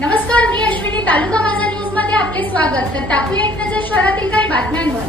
नमस्कार मी अश्विनी तालुका माझा न्यूजमध्ये आपले स्वागत. तर टाकूया एक नजर शहरातील काही बातम्यांवर.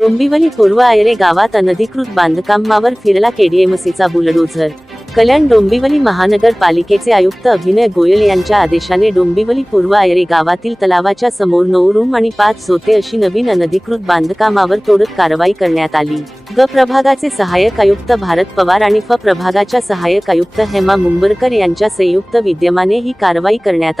डोंबिवली थोरवा आयरे गावात अनधिकृत बांधकामावर फिरला केडीएमसीचा बुलडोझर. कल्याण डोंबिवली महानगरपालिकेचे आयुक्त अभिनय गोयल यांच्या आदेशाने डोंबिवली पूर्व आयरे गावातील तलावाच्या समोर नऊ रूम आणि पाच सोते अशी नवीन अनधिकृत बांधकामावर तोडत कारवाई करण्यात आली. ग प्रभागाचे सहाय्यक आयुक्त भारत पवार आणि फ प्रभागाच्या सहाय्यक आयुक्त हेमा मुंबरकर यांच्या संयुक्त विद्यमाने ही कारवाई करण्यात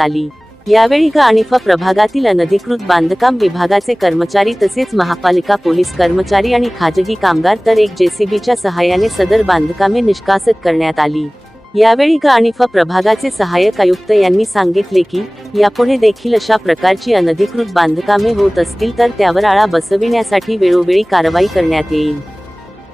आली. यावेळी ग आणिफा प्रभागातील अनधिकृत बांधकाम विभागाचे कर्मचारी तसेच महापालिका पोलीस कर्मचारी आणि खाजगी कामगार तर एक जेसीबीच्या सहाय्याने सदर बांधकामे निष्कासित करण्यात आली. यावेळी ग आणि फ प्रभागाचे सहाय्यक आयुक्त यांनी सांगितले की यापुढे देखील अशा प्रकारची अनधिकृत बांधकामे होत असतील तर त्यावर आळा बसविण्यासाठी वेळोवेळी कारवाई करण्यात येईल.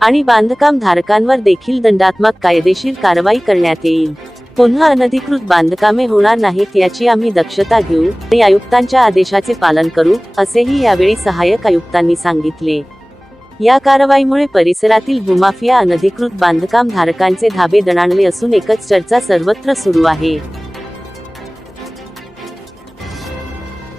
आणि बांधकाम धारकांवर देखील दंडात्मक कायदेशीर कारवाई करण्यात येईल. पुन्हा अनधिकृत बांधकामे होणार नाहीत याची आम्ही दक्षता घेऊ आणि आयुक्तांच्या आदेशाचे पालन करू असेही यावेळी सहाय्यक आयुक्तांनी सांगितले. या कारवाईमुळे परिसरातील भूमाफिया अनधिकृत बांधकाम धारकांचे धाबे दणाणले असून एकच चर्चा सर्वत्र सुरू आहे.